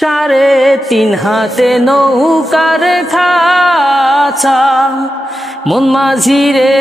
সাড়ে তিন হাতে নৌকার খাছা মন মাঝি রে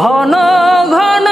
ঘন ঘন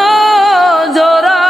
জোড়া।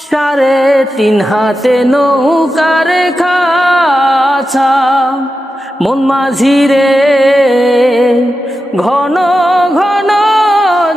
সাড়ে তিন হাতে নৌকার খাছা মন মাঝি রে ঘন ঘন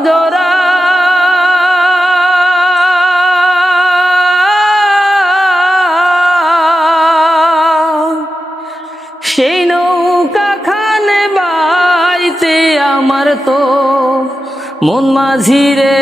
জোড়া। সেই নৌকা খানে বাইতে আমার তো মন মাঝি রে।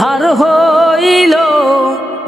হার হইল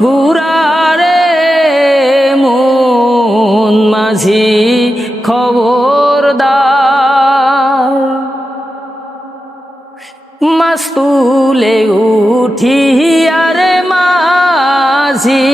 বুড়ারে মন মাঝি খবরদার মাস্তুলে উঠি আরে মাঝি,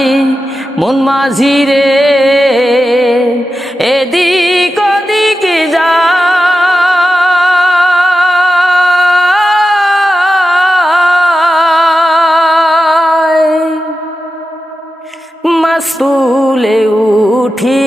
মন মাঝি রে, এদিক ওদিক যা। মাস্তুলে উঠি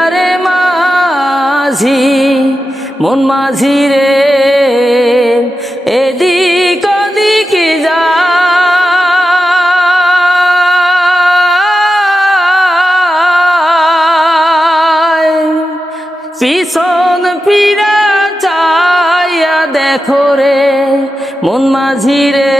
আরে মাঝি, মন মাঝি রে, এদিক পিছন ফিরা চাইয়া দেখো রে, মন মাঝি রে,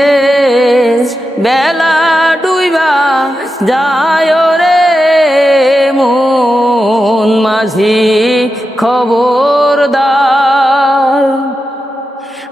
বেলা ডুইবা যায় রে, মন মাঝি খবর খবরদার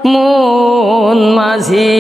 মন মাঝি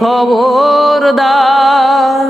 খবর খবরদার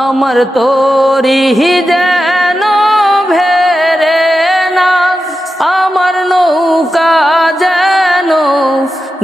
আমার তোরি যেন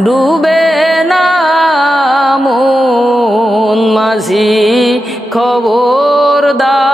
ডুবে না মন মাঝি খবরদার।